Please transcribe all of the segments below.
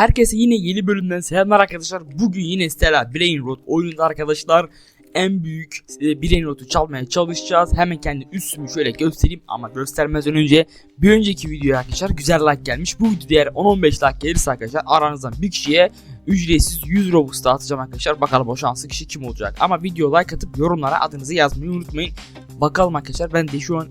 Herkese yine yeni bölümden selamlar arkadaşlar. Bugün yine Stella Brain Rot oyununda arkadaşlar en büyük e, Brain Rot'u çalmaya çalışacağız. Hemen kendi üstümü şöyle göstereyim ama göstermezden önce bir önceki videoya arkadaşlar güzel like gelmiş. Bu video eğer 10-15 like gelirse arkadaşlar aranızdan bir kişiye ücretsiz 100 Robux dağıtacağım arkadaşlar. Bakalım o şanslı kişi kim olacak. Ama video like atıp yorumlara adınızı yazmayı unutmayın. Bakalım arkadaşlar ben de şu an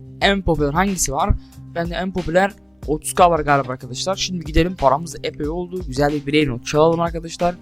en popüler hangisi var? Ben de en popüler 30k var galiba arkadaşlar. Şimdi gidelim paramız epey oldu. Güzel bir brain rot çalalım arkadaşlar.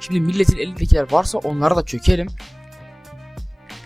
Şimdi milletin elindekiler varsa onlara da çökelim.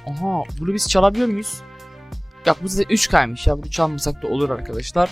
Aha bunu biz çalabiliyor muyuz? Ya bu zaten 3k'ymış ya bunu çalmasak da olur arkadaşlar.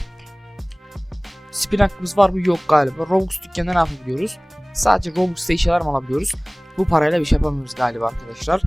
Spin hakkımız var mı? Yok galiba. Robux dükkanına ne yapabiliyoruz? Sadece Robux'ta eşyalar mı alabiliyoruz? Bu parayla bir şey yapamıyoruz galiba arkadaşlar.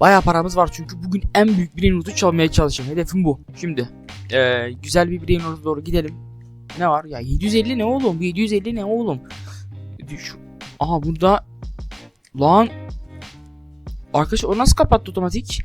Bayağı paramız var çünkü bugün en büyük brain root'u çalmaya çalışacağım. Hedefim bu. Şimdi ee, güzel bir brain root'a doğru gidelim. Ne var? Ya 750 ne oğlum? Bu 750 ne oğlum? Şu... Aha burada lan Arkadaş o nasıl kapattı otomatik?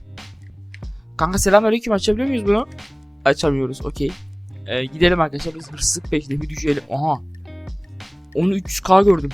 Kanka selamünaleyküm açabiliyor muyuz bunu? Açamıyoruz. Okey. Ee, gidelim arkadaşlar biz hırsızlık peşinde bir düşelim. Aha. Onu 300k gördüm.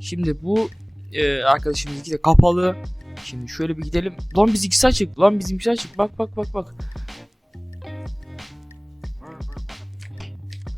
Şimdi bu e, arkadaşımız de kapalı. Şimdi şöyle bir gidelim. Lan biz ikisi açık. Lan bizim ikisi açık. Bak bak bak bak.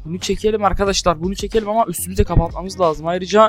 Bunu çekelim arkadaşlar. Bunu çekelim ama üstümüze kapatmamız lazım. Ayrıca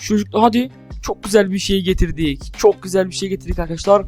çocuk hadi çok güzel bir şey getirdik. Çok güzel bir şey getirdik arkadaşlar.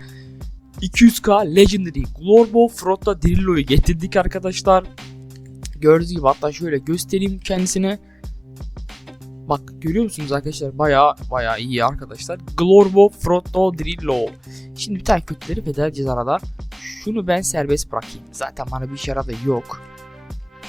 200k Legendary Glorbo Frotta Drillo'yu getirdik arkadaşlar. Gördüğünüz gibi hatta şöyle göstereyim kendisine. Bak görüyor musunuz arkadaşlar? Baya baya iyi arkadaşlar. Glorbo Frotto Drillo. Şimdi bir tane kötüleri feda edeceğiz arada. Şunu ben serbest bırakayım. Zaten bana bir işe yaradı yok.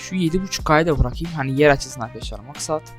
Şu 7.5K'yı da bırakayım. Hani yer açısın arkadaşlar maksat.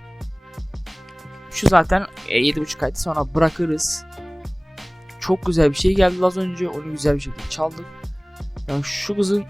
Şu zaten e, 7.5K'ydı sonra bırakırız. Çok güzel bir şey geldi az önce. Onu güzel bir şekilde çaldık. Yani şu kızın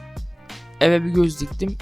eve bir göz diktim.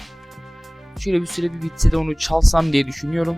Şöyle bir süre bir bitse de onu çalsam diye düşünüyorum.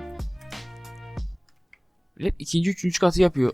Millet ikinci üçüncü katı yapıyor.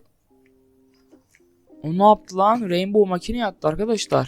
O ne yaptı lan? Rainbow makine yaptı arkadaşlar.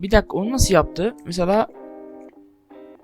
Bir dakika onu nasıl yaptı? Mesela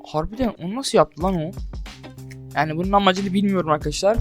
Harbiden onu nasıl yaptı lan o? Yani bunun amacını bilmiyorum arkadaşlar.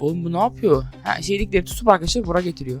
Oğlum bu ne yapıyor? Ha şeylikleri tutup arkadaşlar bura getiriyor.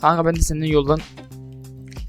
Kanka ben de senden yoldan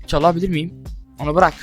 çalabilir miyim? Onu bırak.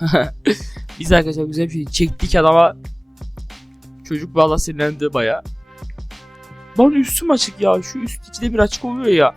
Biz arkadaşlar güzel bir şey çektik adama. Çocuk valla sinirlendi baya. Lan üstüm açık ya. Şu üst ikide bir açık oluyor ya.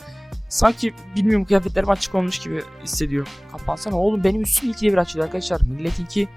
Sanki bilmiyorum kıyafetlerim açık olmuş gibi hissediyorum. Kapansana oğlum benim üstüm ikide bir açılıyor arkadaşlar. Milletinki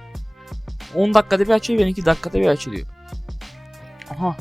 10 dakikada bir açıyor benimki dakikada bir açılıyor. Aha.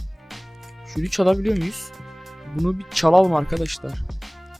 Şunu çalabiliyor muyuz? Bunu bir çalalım arkadaşlar.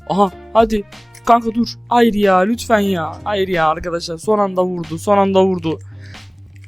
Aha hadi. Kanka dur. Hayır ya lütfen ya. Hayır ya arkadaşlar son anda vurdu. Son anda vurdu.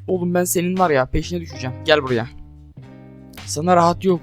Oğlum ben senin var ya peşine düşeceğim. Gel buraya. Sana rahat yok.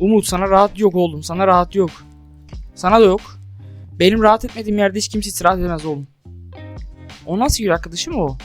Umut sana rahat yok oğlum. Sana rahat yok. Sana da yok. Benim rahat etmediğim yerde hiç kimse rahat edemez oğlum. O nasıl bir arkadaşım o?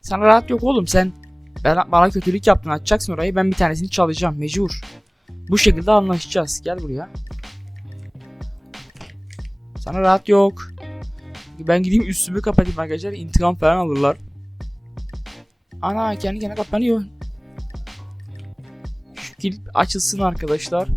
Sana rahat yok oğlum sen. Ben, bana kötülük yaptın açacaksın orayı ben bir tanesini çalacağım mecbur. Bu şekilde anlaşacağız. Gel buraya. Sana rahat yok. Ben gideyim üstümü kapatayım arkadaşlar. intikam falan alırlar. Ana kendi kendine kapanıyor. Şu kilit açılsın arkadaşlar.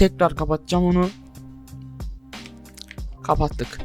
Tekrar kapatacağım onu. Kapattık.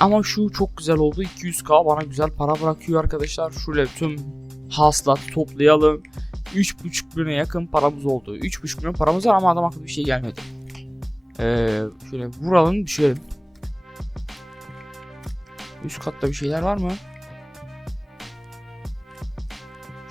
Ama şu çok güzel oldu. 200k bana güzel para bırakıyor arkadaşlar. Şöyle tüm hasılat toplayalım. 3.5 milyona yakın paramız oldu. 3.5 milyon paramız var ama adam akıllı bir şey gelmedi. Ee, şöyle vuralım düşelim. Üst katta bir şeyler var mı?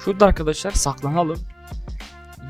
Şurada arkadaşlar saklanalım.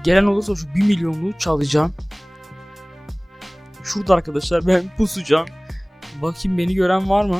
Gelen olursa şu 1 milyonluğu çalacağım. Şurada arkadaşlar ben pusacağım. Bakayım beni gören var mı?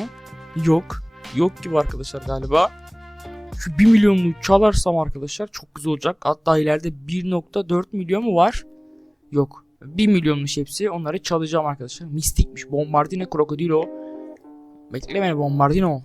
Yok. Yok gibi arkadaşlar galiba. Şu 1 milyonluğu çalarsam arkadaşlar çok güzel olacak. Hatta ileride 1.4 milyon mu var? Yok. 1 milyonmuş hepsi. Onları çalacağım arkadaşlar. Mistikmiş. Bombardino Krokodilo. Bekle beni Bombardino.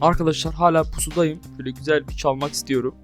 Arkadaşlar hala pusudayım. Böyle güzel bir çalmak istiyorum.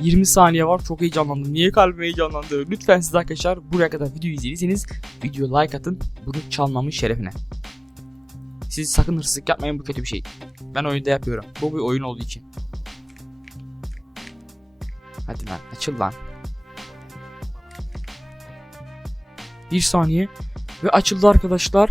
20 saniye var. Çok heyecanlandım. Niye kalbim heyecanlandı? Lütfen siz arkadaşlar buraya kadar videoyu izlediyseniz videoya like atın. Bunu çalmamın şerefine. Siz sakın hırsızlık yapmayın bu kötü bir şey. Ben oyunda yapıyorum. Bu bir oyun olduğu için. Hadi lan açıl lan. Bir saniye. Ve açıldı arkadaşlar.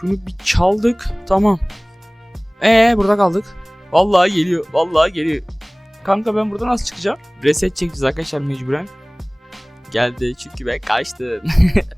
Şunu bir çaldık. Tamam. Ee burada kaldık. Vallahi geliyor. Vallahi geliyor. Kanka ben buradan nasıl çıkacağım? Reset çekeceğiz arkadaşlar mecburen. Geldi çünkü ben kaçtım.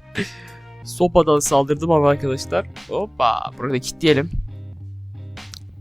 Sopadan saldırdım ama arkadaşlar. Hoppa. Burada kilitleyelim.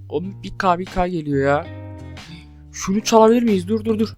Onun bir K bir K geliyor ya. Şunu çalabilir miyiz? Dur dur dur.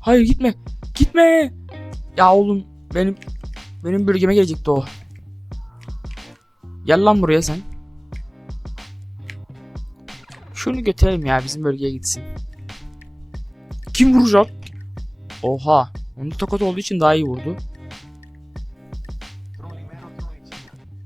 Hayır gitme. Gitme. Ya oğlum benim benim bölgeme gelecekti o. Gel lan buraya sen. Şunu götürelim ya bizim bölgeye gitsin. Kim vuracak? Oha. Onda tokat olduğu için daha iyi vurdu.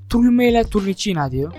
Turmele Turnicina diyor.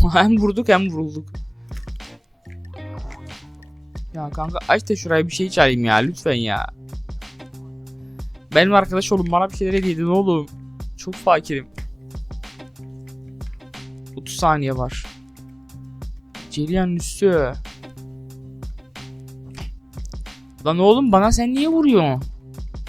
hem vurduk hem vurulduk. Ya kanka aç da şuraya bir şey çalayım ya lütfen ya. Benim arkadaş oğlum bana bir şeyler hediye edin oğlum. Çok fakirim. 30 saniye var. Celiyan üstü. Lan oğlum bana sen niye vuruyorsun?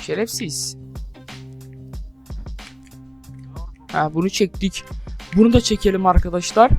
Şerefsiz. Ha bunu çektik. Bunu da çekelim arkadaşlar.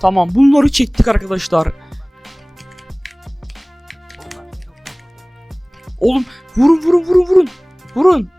Tamam bunları çektik arkadaşlar. Oğlum vurun vurun vurun vurun. Vurun.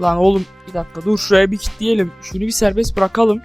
Lan oğlum bir dakika dur şuraya bir kilitleyelim. Şunu bir serbest bırakalım.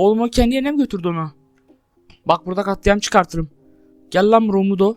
Oğlum o kendi yerine mi götürdü onu? Bak burada katliam çıkartırım. Gel lan Romudo.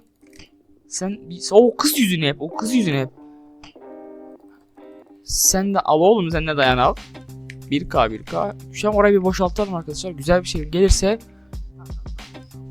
Sen o kız yüzünü hep. O kız yüzünü hep. Sen de al oğlum sen de dayan al. 1K 1K. Şu an orayı bir boşaltalım arkadaşlar. Güzel bir şey gelirse.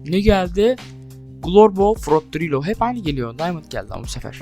Ne geldi? Glorbo Frottrilo. Hep aynı geliyor. Diamond geldi ama bu sefer.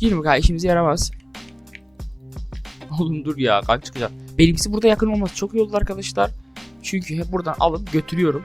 20K işimize yaramaz. Oğlum dur ya kaç çıkacak. Benimkisi burada yakın olması çok iyi oldu arkadaşlar. Çünkü hep buradan alıp götürüyorum.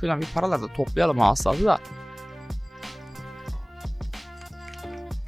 Şuradan bir paralar da toplayalım aslında da.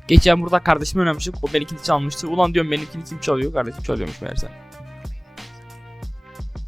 Geçen burada kardeşimi oynamıştık. O benimkini çalmıştı. Ulan diyorum benimkini kim çalıyor? Kardeşim çalıyormuş meğerse.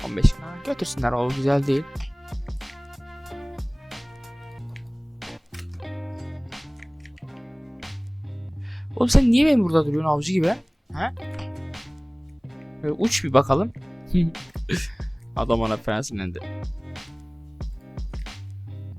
15. Ha, götürsünler o güzel değil. Oğlum sen niye benim burada duruyorsun avcı gibi? Ha? Böyle uç bir bakalım. Adam ona fena sinirlendi.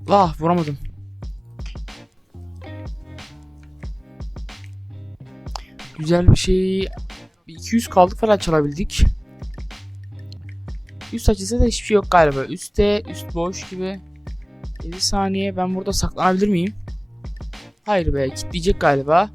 Vah vuramadım. Güzel bir şey. Bir 200 kaldık falan çalabildik. Üst açısı da hiçbir şey yok galiba. Üste üst boş gibi. 7 saniye ben burada saklanabilir miyim? Hayır be kitleyecek galiba.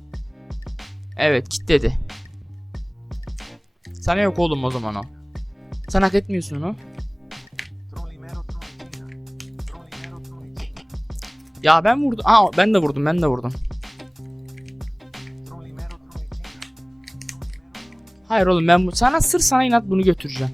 Evet kitledi. Sana yok oğlum o zaman o. Sen hak etmiyorsun onu. Ya ben vurdum. Aa ben de vurdum ben de vurdum. Hayır oğlum ben bu sana sır sana inat bunu götüreceğim.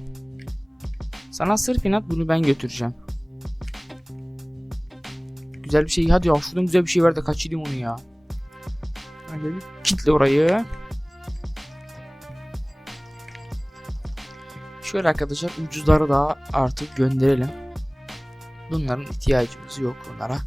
Sana sırf inat bunu ben götüreceğim. Güzel bir şey hadi ya şuradan güzel bir şey ver de kaçırayım onu ya. Hadi kitle orayı. Şöyle arkadaşlar ucuzları da artık gönderelim. Bunların ihtiyacımız yok onlara.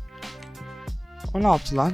O ne yaptı lan?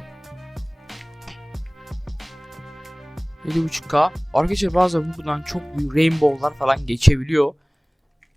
7.5K. Arkadaşlar bazen buradan çok büyük rainbow'lar falan geçebiliyor.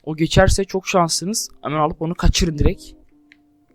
O geçerse çok şanslısınız. Hemen alıp onu kaçırın direkt.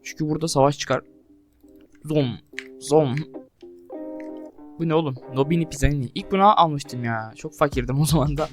Çünkü burada savaş çıkar. Zom. Zom. Bu ne oğlum? Nobini Pizzanini. İlk bunu almıştım ya. Çok fakirdim o zaman da.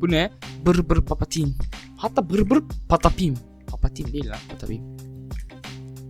Bu ne? Bır bır papatin. Hatta bır bır patapim. Papatin değil lan patapim.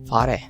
Fare.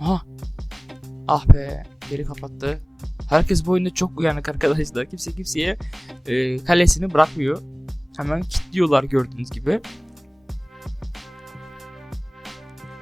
Aha. Ah be. Geri kapattı. Herkes bu oyunda çok uyanık arkadaşlar. Kimse kimseye e, kalesini bırakmıyor. Hemen kilitliyorlar gördüğünüz gibi.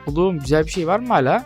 Oğlum güzel bir şey var mı hala?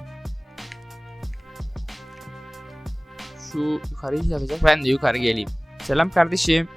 Şu yukarıyı yapacak. Ben de yukarı geleyim. Selam kardeşim.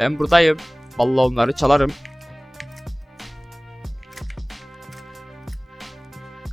Ben buradayım. Vallahi onları çalarım.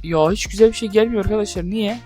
Ya hiç güzel bir şey gelmiyor arkadaşlar. Niye?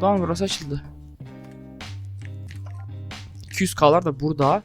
Tamam burası açıldı. 200k'lar da burada.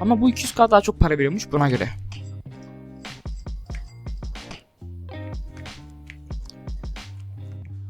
Ama bu 200k daha çok para veriyormuş buna göre.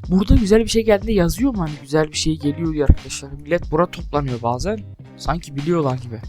Burada güzel bir şey geldiğinde yazıyor mu hani güzel bir şey geliyor diye arkadaşlar. Millet bura toplanıyor bazen. Sanki biliyorlar gibi.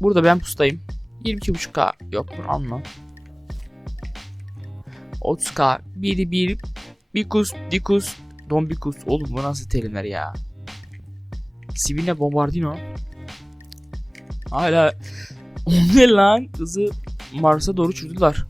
Burada ben pustayım. 22.5k yok bunu alma. 30k biri bir bikus dikus dombikus oğlum bu nasıl terimler ya. Sivine bombardino. Hala o ne lan kızı Mars'a doğru uçurdular.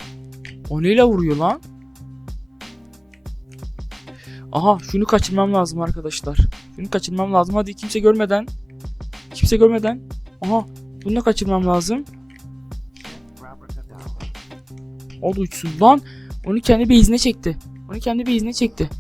O neyle vuruyor lan? Aha şunu kaçırmam lazım arkadaşlar. Şunu kaçırmam lazım. Hadi kimse görmeden. Kimse görmeden. Aha bunu da kaçırmam lazım. O da uçsun lan. Onu kendi base'ine çekti. Onu kendi base'ine çekti.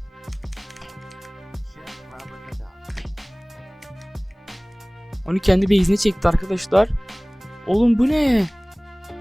Onu kendi base'ine çekti arkadaşlar. Oğlum bu ne?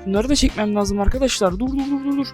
Bunları da çekmem lazım arkadaşlar. Dur dur dur dur dur.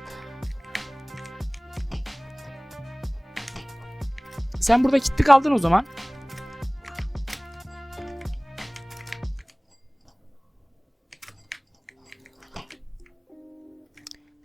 Sen burada kilitli kaldın o zaman.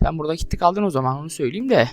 Sen burada kilitli kaldın o zaman onu söyleyeyim de.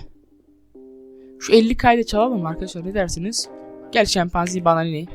Şu 50 kayda çalalım arkadaşlar ne dersiniz? Gel şempanzi bananini.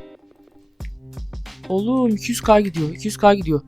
Oğlum 200k gidiyor 200k gidiyor.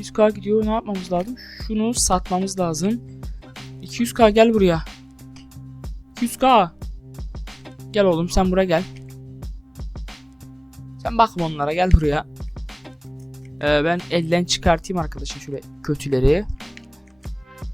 200k gidiyor ne yapmamız lazım? Şunu satmamız lazım. 200k gel buraya. 200k. Gel oğlum sen buraya gel. Sen bakma onlara gel buraya. Ee, ben elden çıkartayım arkadaşım şöyle kötüleri.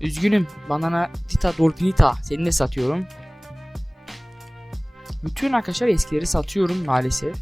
Üzgünüm. Banana Tita Dolphinita. Seni de satıyorum. Bütün arkadaşlar eskileri satıyorum maalesef.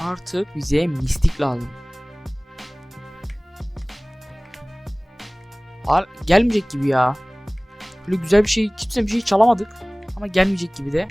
Artık bize mistik lazım. Har gelmeyecek gibi ya. Böyle güzel bir şey, kimse bir şey çalamadık. Ama gelmeyecek gibi de.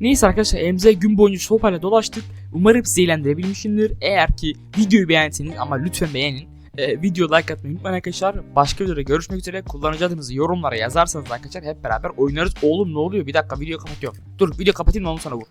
Neyse arkadaşlar elimize gün boyunca sopayla dolaştık. Umarım sizi eğlendirebilmişimdir. Eğer ki videoyu beğendiyseniz ama lütfen beğenin. Ee, video like atmayı unutmayın arkadaşlar. Başka videoda görüşmek üzere. Kullanıcı adınızı yorumlara yazarsanız arkadaşlar hep beraber oynarız. Oğlum ne oluyor? Bir dakika video kapatıyorum. Dur video kapatayım ondan sonra vur.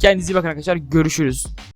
Kendinize iyi bakın arkadaşlar. Görüşürüz.